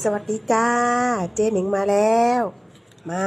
สวัสดีจ้า เจหนิงมาแล้ว มา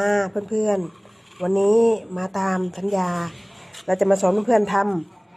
เพื่อนๆ วันนี้มาตามสัญญา เราจะมาสอนเพื่อนๆท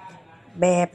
ำแบบ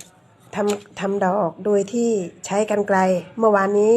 ทำทำดอกโดยที่ใช้กันไกล เมื่อวานนี้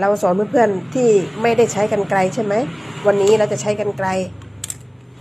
เราสอนเพื่อนๆที่ไม่ได้ใช้กันไกลใช่ไหม วันนี้เราจะใช้กันไกล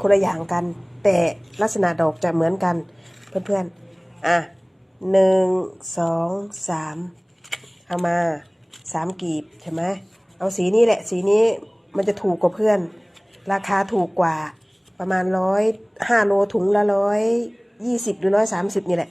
คนละอย่างกัน แต่ลักษณะดอกจะเหมือนกันเพื่อนๆ อะหนึ่งสองสามเอามา สามกีบใช่ไหมเอาสีนี้แหละ สีนี้มันจะถูกกว่าเพื่อน ราคาถูกกว่าประมาณร้อยห้าโลถุงละร้อยยี่สิบหรือร้อยสามสิบนี่แหละ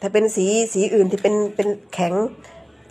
ถ้าเป็นสีสีอื่นที่เป็นเป็นแข็ง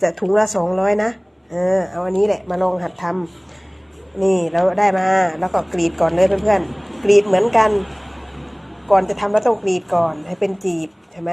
จะถุงละสองร้อยนะ เออเอาอันนี้แหละมาลองหัดทำนี่เราได้มาแล้วก็กรีดก่อนเลยเพื่อนๆกรีดเหมือนกัน ก่อนจะทำเราต้องกรีดก่อนให้เป็นจีบใช่ไหม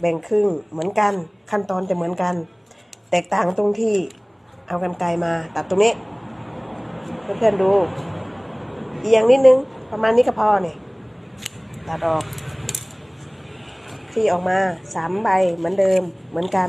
แบ่งครึ่งเหมือนกันขั้นตอนจะเหมือนกัน แตกต่างตรงที่เอากันไกลมาตัดตรงนี้ เพื่อนๆดูเอียงนิดนึง ประมาณนี้ก็พอเนี่ยตัดออกคลี่ออกมาสามใบเหมือนเดิมเหมือนกัน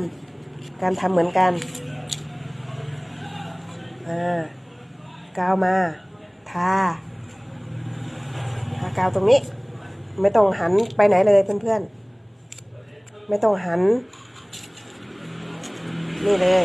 การทำเหมือนกันอ่ากาวมาทาทากาวตรงนี้ ไม่ต้องหันไปไหนเลยเพื่อนๆ ไม่ต้องหัน นี่เลย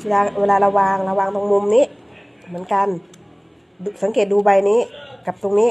เวลาเวลาเราวางเราวางตรงมุมนี้ เหมือนกัน สังเกตดูใบนี้กับตรงนี้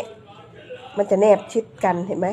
มันจะแนบชิดกันเห็นไหม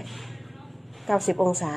เก้าสิบองศา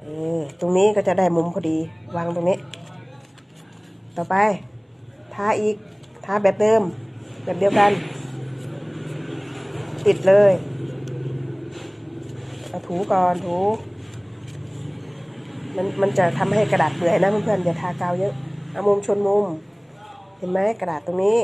เออตรงนี้ก็จะได้มุมพอดีวางตรงนี้ ต่อไปท้าอีกท้าแบบเดิม แบบเดียวกัน ติดเลยเอาถูก่อนถู มันมันจะทำให้กระดาษเปื่อยนะเพื่อนๆอย่าทากาวเยอะเอามุมชนมุม เห็นไหมกระดาษตรงนี้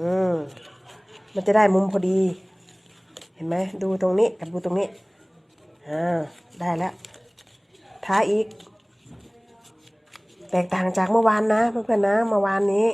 อืมมันจะได้มุมพอดี เห็นไหมดูตรงนี้กับดูตรงนี้อ่าได้แล้วท้าอีก แตกต่างจากเมื่อวานนะเพื่อนๆนะเมื่อวานนี้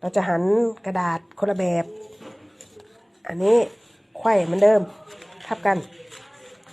เราจะหันกระดาษคนละแบบ อันนี้ไขว้เหมือนเดิมทับกัน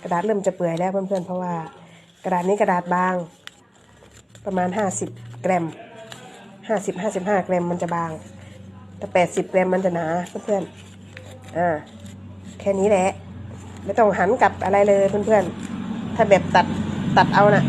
กระดาษเริ่มจะเปื่อยแล้วเพื่อนๆเพราะว่า ระดาษนี้กระดาษบาง ประมาณ 50 กรัม 50 55 กรัมมันจะบาง แต่ 80 กรัมมันจะหนาเพื่อนๆอ่าแค่นี้แหละ ไม่ต้องหันกลับอะไรเลยเพื่อนๆ ถ้าแบบตัดตัดเอาน่ะ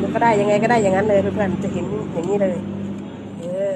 มันก็ได้ยังไงก็ได้อย่างนั้นเลยเพื่อนๆจะเห็นอย่างนี้เลยเออ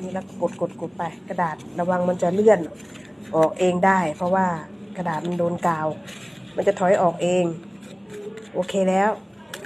นี่แล้วกดกดกดไป กระดาษระวังมันจะเลื่อนออกเองได้ เพราะว่ากระดาษมันโดนกาว มันจะถอยออกเอง โอเคแล้ว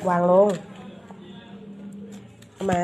วางลงทำไม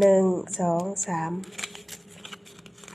หนึ่งสองสาม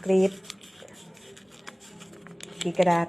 กรีดกรีดกระดาษ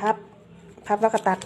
พับ พับแล้วก็ตัด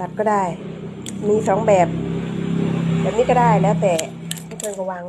ตัดก็ได้ มีสองแบบ แบบนี้ก็ได้แล้วแต่เพื่อนๆก็วาง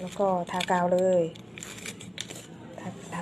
แล้วก็ทากาวเลย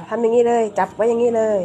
ทำอย่างนี้เลย จับไว้อย่างนี้เลย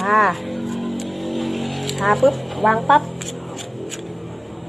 ทาทาปุ๊บวางปั๊บ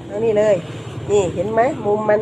แล้วนี่เลย นี่เห็นไหมมุมมัน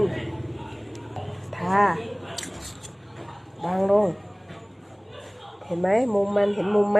ทาวางลง เห็นไหมมุมมันเห็นมุมไหม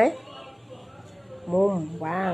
มุมวาง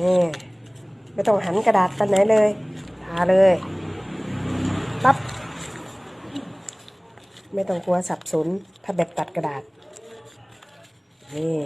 นี่ไม่ต้องหันกระดาษไปไหนเลยทาเลยปั๊บไม่ต้องกลัวสับสนถ้าแบบตัดกระดาษ นี่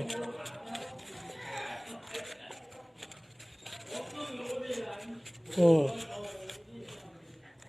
นี่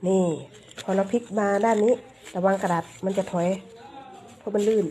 นี่ พอเราพลิกมาด้านนี้ ระวังกระดาษมันจะถอย เพราะมันลื่น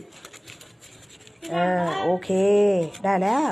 อ่า โอเค ได้แล้ว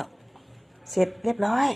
เสร็จเรียบร้อย